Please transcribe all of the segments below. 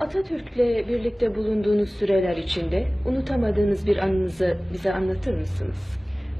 Atatürk'le birlikte bulunduğunuz süreler içinde unutamadığınız bir anınızı bize anlatır mısınız?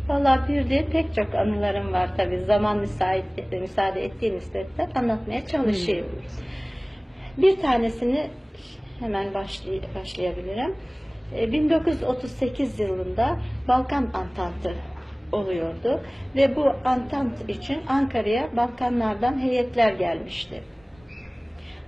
Vallahi bir değil pek çok anılarım var tabii. Zaman müsait, müsaade ettiği müddetler anlatmaya çalışayım. Bir tanesini hemen başlay başlayabilirim. E, 1938 yılında Balkan Antantı oluyordu ve bu Antant için Ankara'ya Balkanlardan heyetler gelmişti.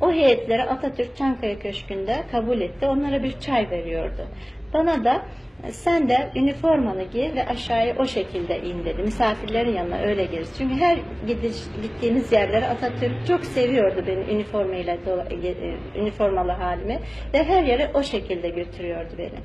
O heyetleri Atatürk Çankaya Köşkü'nde kabul etti. Onlara bir çay veriyordu. Bana da sen de üniformanı giy ve aşağıya o şekilde in dedi. Misafirlerin yanına öyle gireriz. Çünkü her gidiş, gittiğimiz yerlere Atatürk çok seviyordu beni üniformayla dola- e, üniformalı halimi ve her yere o şekilde götürüyordu beni.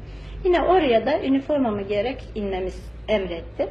Yine oraya da üniformamı giyerek inmemi emretti.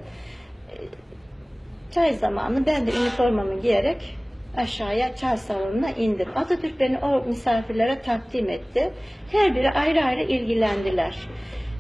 Çay zamanı ben de üniformamı giyerek aşağıya çay salonuna indim. Atatürk beni o misafirlere takdim etti. Her biri ayrı ayrı ilgilendiler.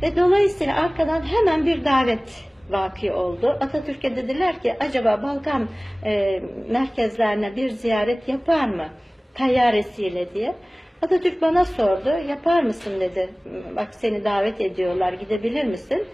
Ve dolayısıyla arkadan hemen bir davet vaki oldu. Atatürk'e dediler ki acaba Balkan e, merkezlerine bir ziyaret yapar mı? Tayyaresiyle diye. Atatürk bana sordu, yapar mısın dedi. Bak seni davet ediyorlar, gidebilir misin?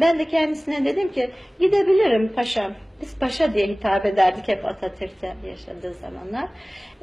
Ben de kendisine dedim ki, gidebilirim paşam. Biz paşa diye hitap ederdik hep Atatürk'te yaşadığı zamanlar.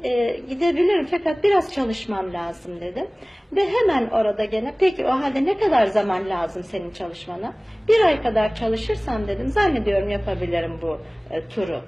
Ee, gidebilirim fakat biraz çalışmam lazım dedim. Ve hemen orada gene, peki o halde ne kadar zaman lazım senin çalışmana? Bir ay kadar çalışırsam dedim, zannediyorum yapabilirim bu e, turu.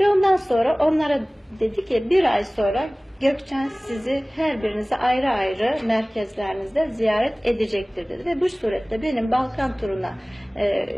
Ve ondan sonra onlara dedi ki bir ay sonra Gökçen sizi her birinize ayrı ayrı merkezlerinizde ziyaret edecektir dedi. Ve bu surette benim Balkan turuna e,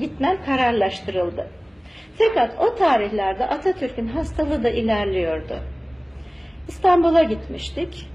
gitmem kararlaştırıldı. Fakat o tarihlerde Atatürk'ün hastalığı da ilerliyordu. İstanbul'a gitmiştik.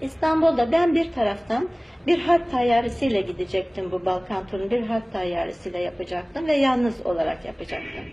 İstanbul'da ben bir taraftan bir harp tayyaresiyle gidecektim bu Balkan turunu. Bir harp tayyaresiyle yapacaktım ve yalnız olarak yapacaktım.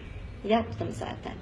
Yaptım zaten.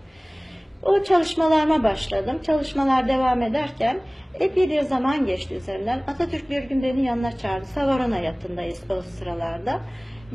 O çalışmalarıma başladım. Çalışmalar devam ederken epey bir zaman geçti üzerinden. Atatürk bir gün beni yanına çağırdı. Savarona yatındayız o sıralarda.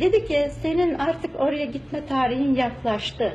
Dedi ki senin artık oraya gitme tarihin yaklaştı.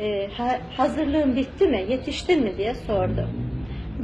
Ee, ha- hazırlığın bitti mi? Yetiştin mi diye sordu.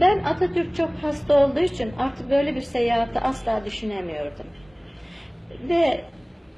Ben Atatürk çok hasta olduğu için artık böyle bir seyahati asla düşünemiyordum. Ve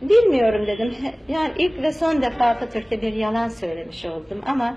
bilmiyorum dedim. Yani ilk ve son defa Atatürk'e bir yalan söylemiş oldum ama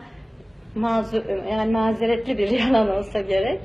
mazur, yani mazeretli bir yalan olsa gerek.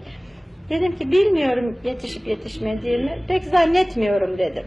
Dedim ki bilmiyorum yetişip yetişmediğimi pek zannetmiyorum dedim.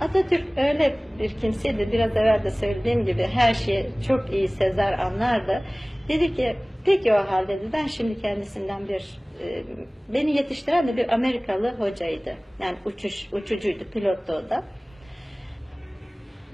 Atatürk öyle bir kimseydi biraz evvel de söylediğim gibi her şeyi çok iyi sezer anlardı. Dedi ki peki o halde dedi ben şimdi kendisinden bir e, beni yetiştiren de bir Amerikalı hocaydı. Yani uçuş uçucuydu pilottu o da.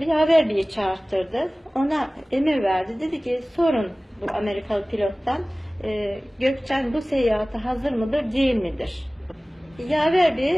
Bir haber bir çağırttırdı. Ona emir verdi. Dedi ki sorun bu Amerikalı pilottan e, Gökçen bu seyahate hazır mıdır değil midir? Yaver bir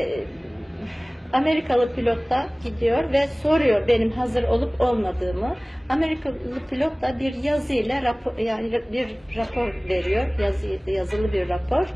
Amerikalı pilot da gidiyor ve soruyor benim hazır olup olmadığımı. Amerikalı pilot da bir yazıyla rapor, yani bir rapor veriyor, yazı, yazılı bir rapor.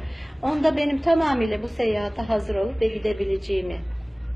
Onda benim tamamıyla bu seyahate hazır olup ve gidebileceğimi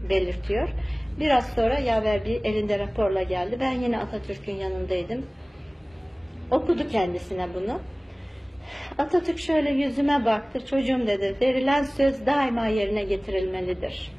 belirtiyor. Biraz sonra Yaver bir elinde raporla geldi. Ben yine Atatürk'ün yanındaydım. Okudu kendisine bunu. Atatürk şöyle yüzüme baktı. Çocuğum dedi, verilen söz daima yerine getirilmelidir.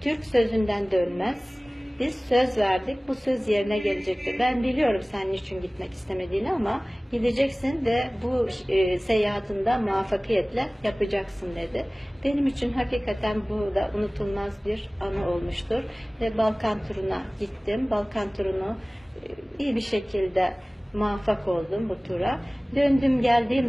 Türk sözünden dönmez. Biz söz verdik, bu söz yerine gelecektir. Ben biliyorum sen niçin gitmek istemediğini ama gideceksin ve bu e, seyahatinde muvaffakiyetle yapacaksın dedi. Benim için hakikaten bu da unutulmaz bir anı olmuştur. Ve Balkan turuna gittim. Balkan turunu e, iyi bir şekilde muvaffak oldum bu tura. Döndüm geldiğim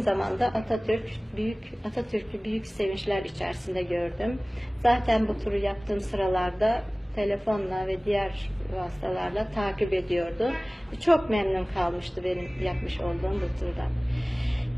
zaman da Atatürk büyük Atatürk'ü büyük sevinçler içerisinde gördüm. Zaten bu turu yaptığım sıralarda telefonla ve diğer vasıtalarla takip ediyordu. Çok memnun kalmıştı benim yapmış olduğum bu turdan.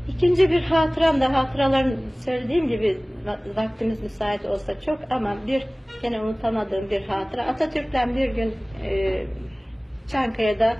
İkinci bir hatıram da hatıraların söylediğim gibi va- vaktimiz müsait olsa çok ama bir gene unutamadığım bir hatıra. Atatürk'ten bir gün e, Çankaya'da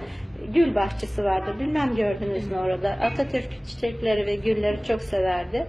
gül bahçesi vardı. Bilmem gördünüz mü orada. Atatürk çiçekleri ve gülleri çok severdi.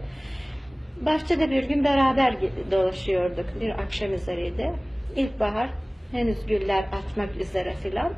Bahçede bir gün beraber dolaşıyorduk. Bir akşam üzeriydi. İlkbahar henüz güller açmak üzere filan.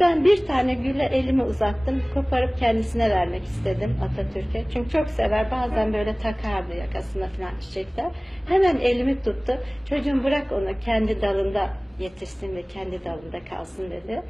Ben bir tane güle elimi uzattım, koparıp kendisine vermek istedim Atatürk'e. Çünkü çok sever, bazen böyle takardı yakasına falan çiçekler. Hemen elimi tuttu, çocuğum bırak onu kendi dalında yetişsin ve kendi dalında kalsın dedi.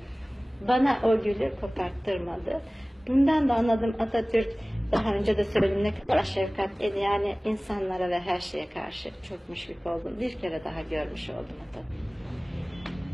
Bana o gülü koparttırmadı. Bundan da anladım Atatürk, daha önce de söyledim ne kadar şefkatli yani insanlara ve her şeye karşı çok müşfik oldum. Bir kere daha görmüş oldum Atatürk.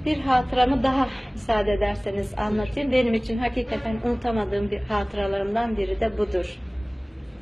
Bir hatıramı daha müsaade ederseniz anlatayım. Benim için hakikaten unutamadığım bir hatıralarımdan biri de budur.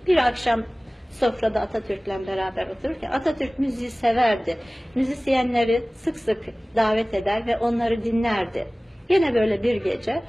Bir akşam sofrada Atatürk'le beraber otururken Atatürk müziği severdi. Müzisyenleri sık sık davet eder ve onları dinlerdi. Yine böyle bir gece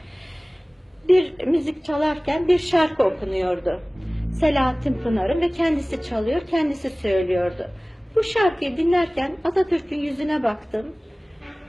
bir müzik çalarken bir şarkı okunuyordu. Selahattin Pınar'ın ve kendisi çalıyor, kendisi söylüyordu. Bu şarkıyı dinlerken Atatürk'ün yüzüne baktım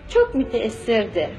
çok müteessirdi.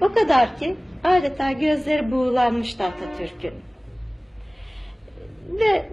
O kadar ki adeta gözleri buğulanmıştı Atatürk'ün. Ve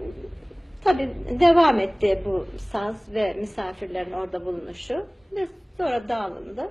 tabi devam etti bu saz ve misafirlerin orada bulunuşu ve sonra dağılındı.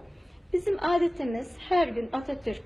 Bizim adetimiz her gün Atatürk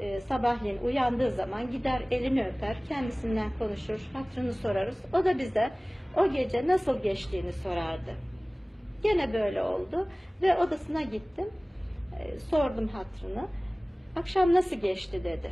e, sabahleyin uyandığı zaman gider elini öper, kendisinden konuşur, hatrını sorarız. O da bize o gece nasıl geçtiğini sorardı. Gene böyle oldu ve odasına gittim. E, sordum hatrını. Akşam nasıl geçti dedi.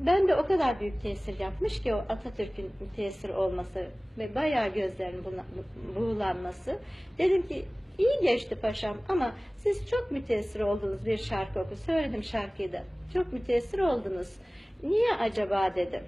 Ben de o kadar büyük tesir yapmış ki o Atatürk'ün tesir olması ve bayağı gözlerin buğulanması. Dedim ki iyi geçti paşam ama siz çok müteessir oldunuz bir şarkı oku. Söyledim şarkıyı da. Çok müteessir oldunuz. Niye acaba dedim.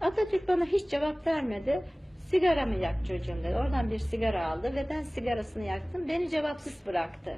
Atatürk bana hiç cevap vermedi. Sigaramı yak çocuğum dedi. Oradan bir sigara aldı ve ben sigarasını yaktım. Beni cevapsız bıraktı.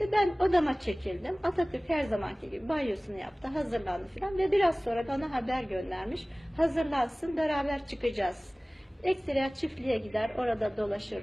Ve ben odama çekildim. Atatürk her zamanki gibi banyosunu yaptı, hazırlandı filan ve biraz sonra bana haber göndermiş. Hazırlansın, beraber çıkacağız. Ekseriya çiftliğe gider, orada dolaşır,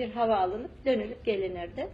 bir hava alınıp dönülüp gelinirdi.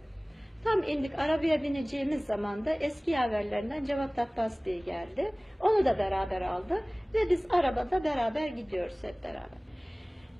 Tam indik arabaya bineceğimiz zaman da eski yaverlerinden Cevat Abbas Bey geldi. Onu da beraber aldı ve biz arabada beraber gidiyoruz hep beraber.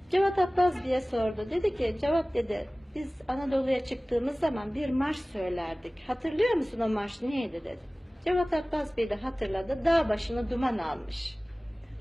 Cevat Abbas diye sordu. Dedi ki Cevat dedi biz Anadolu'ya çıktığımız zaman bir marş söylerdik. Hatırlıyor musun o marş neydi dedi. Cevat Abbas Bey de hatırladı. Dağ başını duman almış.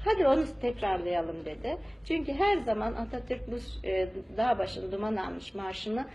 Hadi onu tekrarlayalım dedi. Çünkü her zaman Atatürk bu e, dağ başını duman almış marşını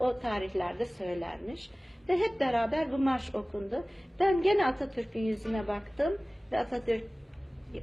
o tarihlerde söylermiş. Ve hep beraber bu marş okundu. Ben gene Atatürk'ün yüzüne baktım ve Atatürk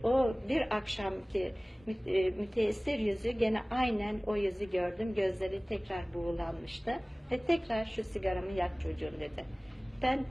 o bir akşamki e, müteessir yüzü gene aynen o yüzü gördüm. Gözleri tekrar buğulanmıştı. Ve tekrar şu sigaramı yak çocuğum dedi. Ben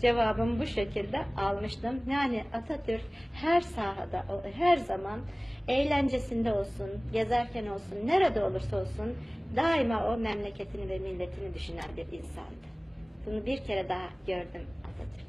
cevabımı bu şekilde almıştım. Yani Atatürk her sahada, her zaman eğlencesinde olsun, gezerken olsun, nerede olursa olsun daima o memleketini ve milletini düşünen bir insandı. Bunu bir kere daha gördüm Atatürk'te.